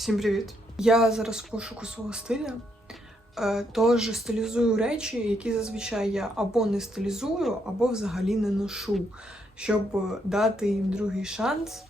Всім привіт! Я зараз в пошуку свого стиля. Е, Тож стилізую речі, які зазвичай я або не стилізую, або взагалі не ношу, щоб дати їм другий шанс,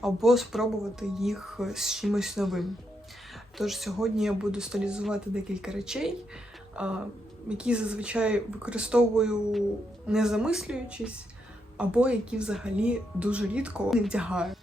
або спробувати їх з чимось новим. Тож сьогодні я буду стилізувати декілька речей, які зазвичай використовую не замислюючись, або які взагалі дуже рідко не вдягаю.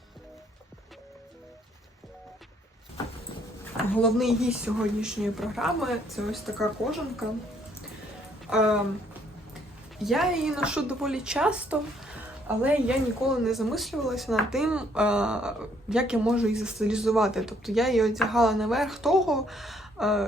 Головний гість сьогоднішньої програми це ось така кожанка. Я її ношу доволі часто, але я ніколи не замислювалася над тим, як я можу її застилізувати. Тобто я її одягала наверх того,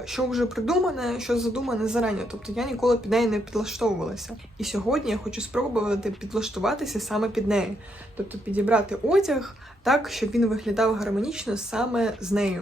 що вже придумане, що задумане зарані. Тобто я ніколи під неї не підлаштовувалася. І сьогодні я хочу спробувати підлаштуватися саме під неї. Тобто підібрати одяг так, щоб він виглядав гармонічно саме з нею.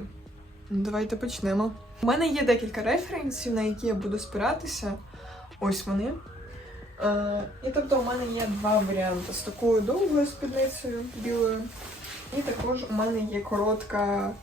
Давайте почнемо. У мене є декілька референсів, на які я буду спиратися. Ось вони. Е, і тобто у мене є два варіанти з такою довгою спідницею білою. І також у мене є коротка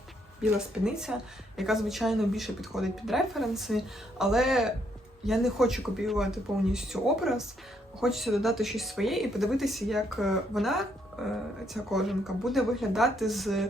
біла спідниця, яка, звичайно, більше підходить під референси, але я не хочу копіювати повністю образ. Хочеться додати щось своє і подивитися, як е, вона, е, ця кожанка, буде виглядати з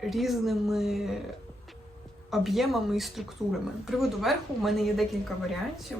різними об'ємами і структурами. Приводу верху в мене є декілька варіантів.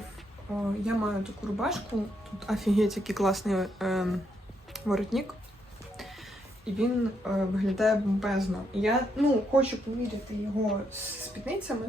Я маю таку рубашку, тут офігеть, який класний е, воротник. І він е, виглядає бомбезно. Я ну, хочу поміряти його з спідницями,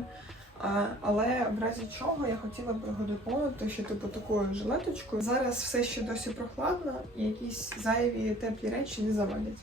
а, але в разі чого я хотіла б його доповнити ще типу такою жилеточкою. Зараз все ще досі прохладно, і якісь зайві теплі речі не завадять.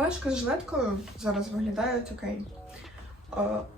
Рубашка з жилеткою зараз виглядають окей.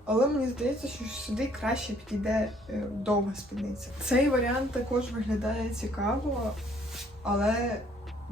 Але мені здається, що сюди краще підійде е, довга спідниця. Цей варіант також виглядає цікаво, але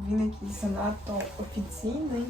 він якийсь занадто офіційний.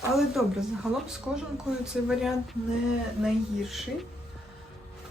Але добре, загалом з кожанкою цей варіант не найгірший.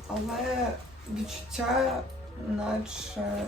Але відчуття, наче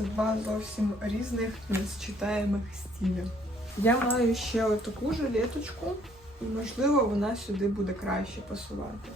це два зовсім різних несчитаємих стилів. Я маю ще таку жилеточку, і можливо вона сюди буде краще пасувати.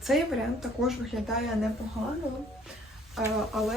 Цей варіант також виглядає непогано, е, але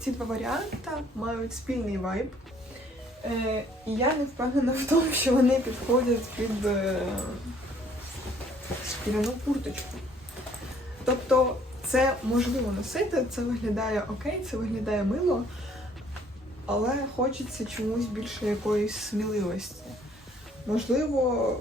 ці два варіанти мають спільний вайб. Е, І я не впевнена в тому, що вони підходять під е, шкіряну курточку. Тобто це можливо носити, це виглядає окей, це виглядає мило, але хочеться чомусь більше якоїсь сміливості. Можливо,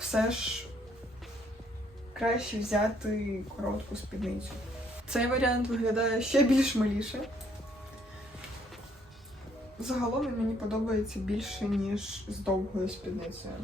все ж краще взяти коротку спідницю. Цей варіант виглядає ще більш миліше. Загалом мені подобається більше, ніж з довгою спідницею.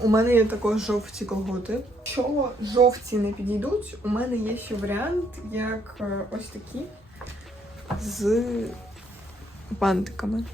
У мене є також жовті колготи. Якщо жовті не підійдуть, у мене є ще варіант, як е, ось такі з бантиками.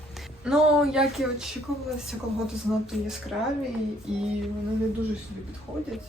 Ну, як і очікувалося, колготи занадто яскраві і вони не дуже собі підходять.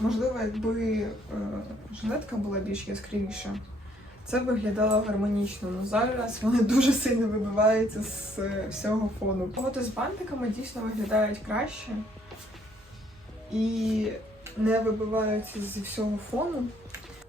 Можливо, якби е, жилетка була більш яскравіша, це виглядало гармонічно. але зараз вони дуже сильно вибиваються з е, всього фону. Колготи з бантиками дійсно виглядають краще і не вибиваються зі всього фону,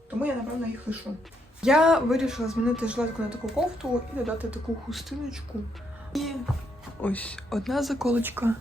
тому я, напевно, їх лишу. Я вирішила змінити жилетку на таку кофту і додати таку хустиночку. І ось одна заколочка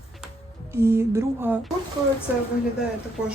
і друга. Курткою це виглядає також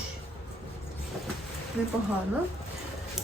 непогано.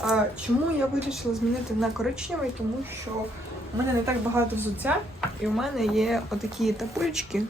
А чому я вирішила змінити на коричневий? Тому що в мене не так багато взуття, і в мене є отакі тапулечки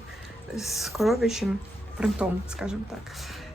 з коров'ячим принтом, скажімо так.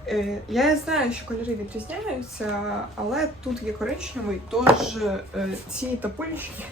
Е, Я знаю, що кольори відрізняються, але тут є коричневий, тож е, ці тапулечки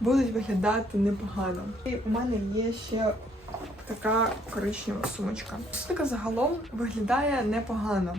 будуть виглядати непогано. І у мене є ще така коричнева сумочка. Сумка загалом виглядає непогано,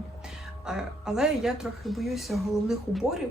Е, але я трохи боюся головних уборів.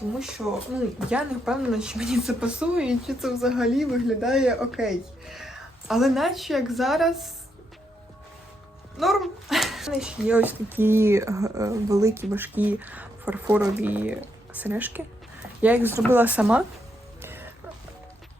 Тому що ну, я не впевнена, чи мені це пасує, і чи це взагалі виглядає окей. Але наче як зараз норм. Є ось такі е, великі важкі фарфорові сережки. Я їх зробила сама.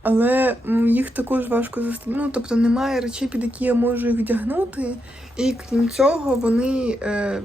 Але їх також важко застелити. Ну, тобто немає речей, під які я можу їх вдягнути. І крім цього, вони е,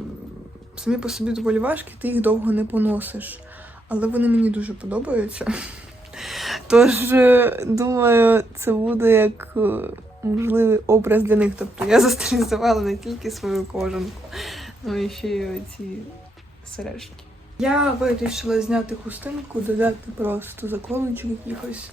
самі по собі доволі важкі, ти їх довго не поносиш. Але вони мені дуже подобаються. Тож, е, думаю, це буде як е, можливий образ для них. Тобто я застилізувала не тільки свою кожанку, ну і ще й ці сережки. Я вирішила зняти хустинку, додати просто заколочок якихось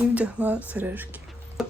і вдягла сережки.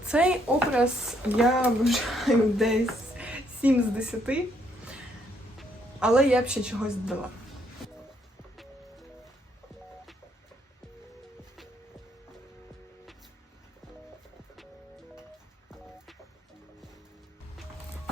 Цей образ я вважаю десь 7 з 10, але я б ще чогось додала.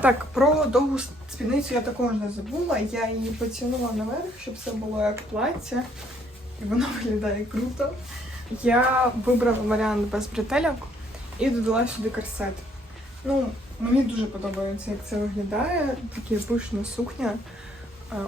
Так, про довгу спідницю я також не забула. Я її потягнула наверх, щоб це було як плаття, і воно виглядає круто. Я вибрала варіант без бретельок і додала сюди корсет. Ну, мені дуже подобається, як це виглядає. Таке пишна сукня.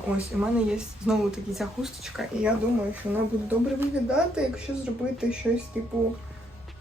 Ось, у мене є знову таки ця хусточка, і я думаю, що вона буде добре виглядати, якщо зробити щось типу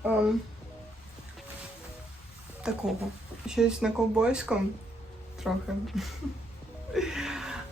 ем, такого. Щось на ковбойському трохи.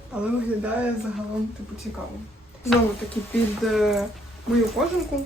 Але виглядає загалом типу цікаво. Знову таки під е, мою кожанку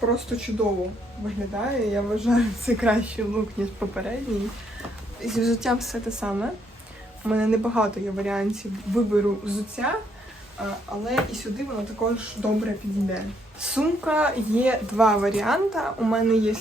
просто чудово виглядає. Я вважаю, це кращий лук, ніж попередній. Зі взуттям все те саме. У мене небагато є варіантів вибору взуття, але і сюди воно також добре підійде. Сумка є два варіанти. У мене є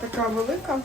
така велика.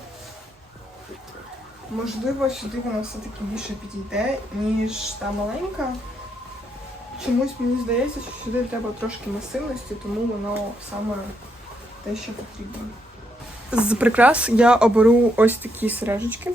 Можливо, сюди вона все-таки більше підійде, ніж та маленька. Чомусь мені здається, що сюди треба трошки масивності, тому воно саме те, що потрібно. З прикрас я оберу ось такі сережечки.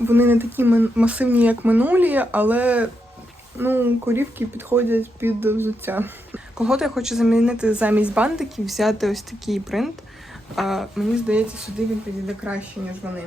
Вони не такі масивні, як минулі, але ну, корівки підходять під взуття. Кого-то я хочу замінити замість бантиків, взяти ось такий принт. А, мені здається, сюди він підійде краще, ніж вони.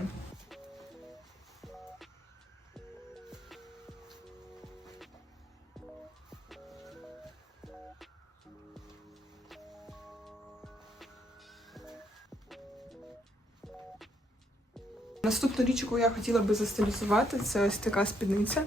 Наступну річ, яку я хотіла би застилізувати, це ось така спідниця.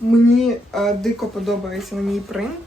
Мені е, дико подобається на ній принт,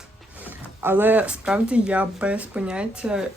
але справді я без поняття, е,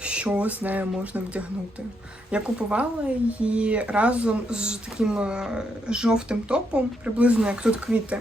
що з нею можна вдягнути. Я купувала її разом з таким е, жовтим топом, приблизно як тут квіти.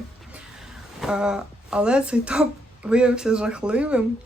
Е, але цей топ виявився жахливим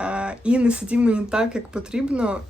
е, і не сидів мені так, як потрібно.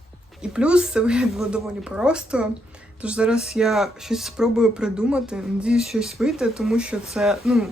І плюс це виглядало доволі просто. Тож зараз я щось спробую придумати, надіюсь, щось вийде, тому що це, ну,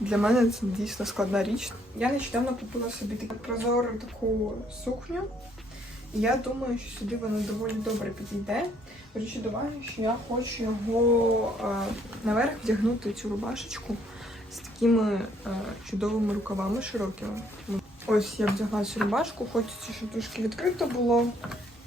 для мене це дійсно складна річ. Я нещодавно купила собі таку прозору таку сукню. І я думаю, що сюди вона доволі добре підійде. Речі до уваги, що я хочу його е, наверх вдягнути цю рубашечку з такими е, чудовими рукавами широкими. Ось я вдягла цю рубашку, хочеться, щоб трошки відкрито було,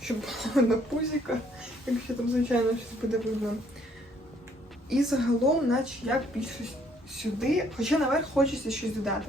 щоб було на пузіка, якщо там, звичайно, щось буде видно. І загалом, наче як більше сюди, хоча наверх хочеться щось додати.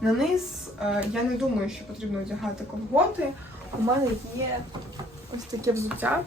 На низ е, я не думаю, що потрібно одягати колготи. У мене є ось таке взуття.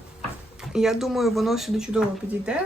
І я думаю, воно сюди чудово підійде.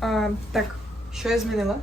А, так, що я змінила?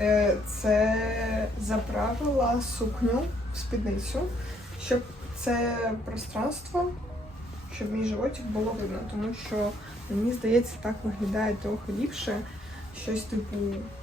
Е, це заправила сукню в спідницю, щоб це пространство, щоб мій животик було видно, тому що мені здається, так виглядає трохи ліпше. Щось типу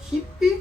хіппі.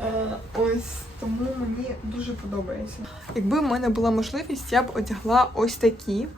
Е, ось тому мені дуже подобається. Якби в мене була можливість, я б одягла ось такі,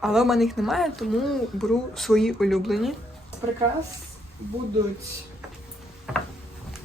але в мене їх немає, тому беру свої улюблені. Прикрас будуть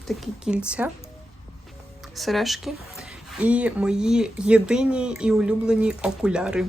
такі кільця, сережки і мої єдині і улюблені окуляри.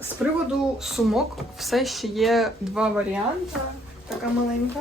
З приводу сумок все ще є два варіанти. Така маленька.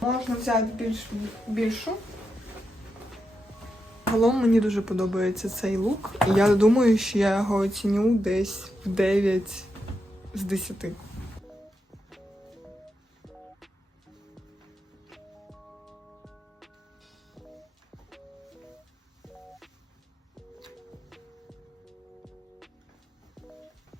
Можна взяти більш, більшу. Загалом мені дуже подобається цей лук. Я думаю, що я його оціню десь в 9 з 10.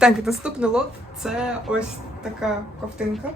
Так, наступний лот це ось така ковтинка.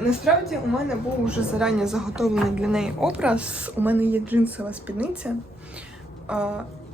Насправді у мене був вже зарані заготовлений для неї образ. У мене є джинсова спідниця.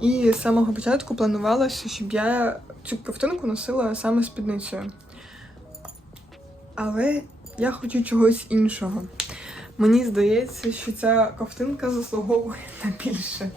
І з самого початку планувалося, щоб я цю ковтинку носила саме спідницею. Але я хочу чогось іншого. Мені здається, що ця ковтинка заслуговує на більше.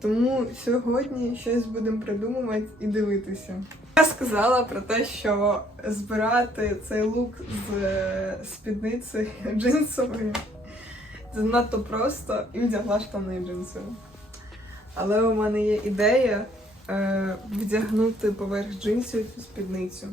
Тому сьогодні щось будемо придумувати і дивитися. Я сказала про те, що збирати цей лук з е, спідницею джинсовою занадто просто і вдягла штани джинсові. Але у мене є ідея е, вдягнути поверх джинсів цю спідницю.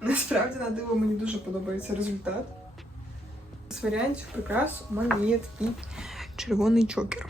Насправді, на диво, мені дуже подобається результат. З варіантів прикрас у мене є такий червоний чокер.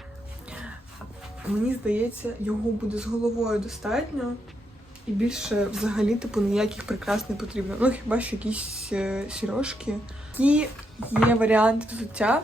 Мені здається, його буде з головою достатньо. І більше взагалі, типу, ніяких прикрас не потрібно. Ну, хіба що якісь е, сірожки. І є варіант взуття.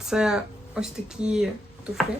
Це ось такі туфлі.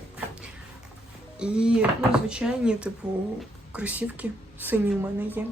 І, ну, звичайні, типу, кросівки. Сині у мене є.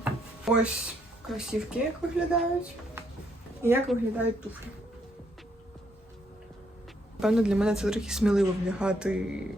Ось кросівки як виглядають. І як виглядають туфлі. Певно, для мене це трохи сміливо вдягати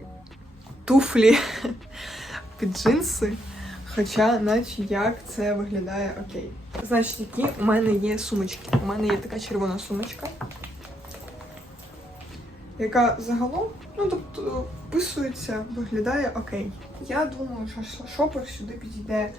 туфлі під джинси. Хоча, наче як це виглядає окей. Значить, які у мене є сумочки. У мене є така червона сумочка, яка загалом, ну тобто, вписується, виглядає окей. Я думаю, що шопер сюди підійде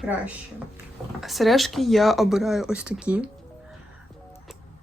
краще. Сережки я обираю ось такі.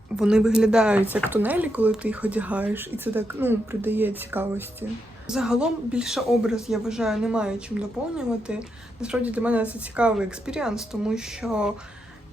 Вони виглядають як тунелі, коли ти їх одягаєш, і це так ну, придає цікавості. Загалом більше образ, я вважаю, немає чим доповнювати. Насправді для мене це цікавий експіріанс, тому що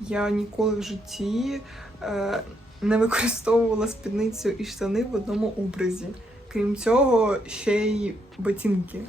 я ніколи в житті е, не використовувала спідницю і штани в одному образі. Крім цього, ще й ботинки.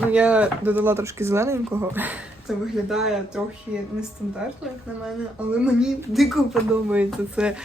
Ну, я додала трошки зелененького. Це виглядає трохи нестандартно, як на мене, але мені дико подобається це.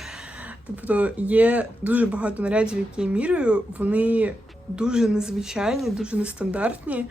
Тобто є дуже багато нарядів, які я міряю, вони дуже незвичайні, дуже нестандартні,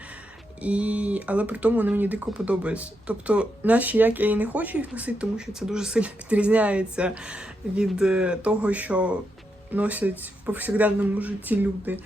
і... але при тому вони мені дико подобаються. Тобто, наче як я і не хочу їх носити, тому що це дуже сильно відрізняється від е, того, що носять в повсякденному житті люди.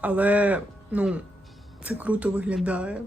Але ну, це круто виглядає.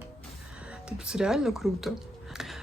Тобто це реально круто.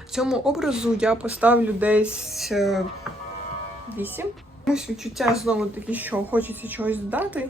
Цьому образу я поставлю десь е, 8. Ось відчуття знову такі, що хочеться чогось додати.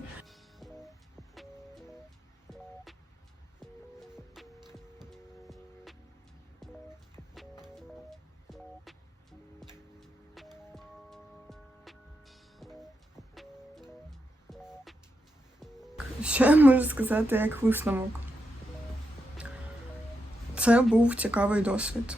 Що я можу сказати як висновок? Це був цікавий досвід.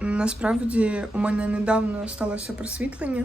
Насправді у мене недавно сталося просвітлення,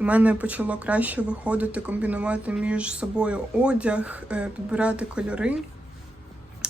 і в мене почало краще виходити, комбінувати між собою одяг, е, підбирати кольори.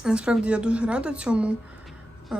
Насправді я дуже рада цьому, е,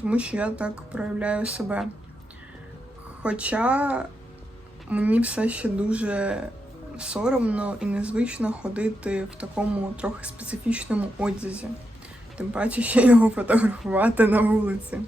тому що я так проявляю себе. Хоча мені все ще дуже соромно і незвично ходити в такому трохи специфічному одязі. Тим паче ще його фотографувати на вулиці.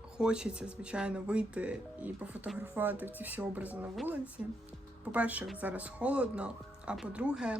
Хочеться, звичайно, вийти і пофотографувати ці всі образи на вулиці. По-перше, зараз холодно, а по-друге,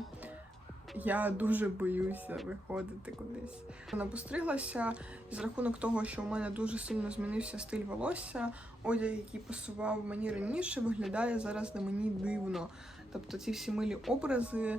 я дуже боюся виходити кудись. Вона постриглася, з рахунок того, що у мене дуже сильно змінився стиль волосся, одяг, який пасував мені раніше, виглядає зараз на мені дивно. Тобто ці всі милі образи,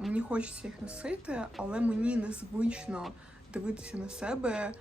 мені хочеться їх носити, але мені незвично дивитися на себе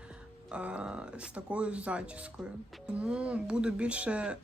з такою зачіскою. Тому буду більше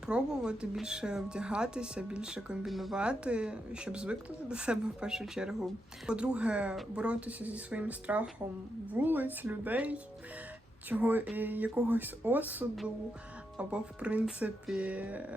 пробувати, більше вдягатися, більше комбінувати, щоб звикнути до себе в першу чергу. По-друге, боротися зі своїм страхом вулиць, людей, чого якогось осуду. або, в принципі, е,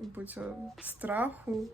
будь-то страху,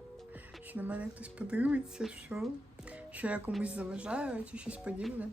що на мене хтось подивиться, що, що я комусь заважаю чи щось подібне.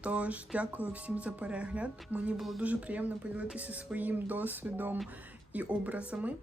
Тож дякую всім за перегляд. Мені було дуже приємно поділитися своїм досвідом і образами.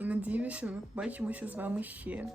І надіюся, ми побачимося з вами ще.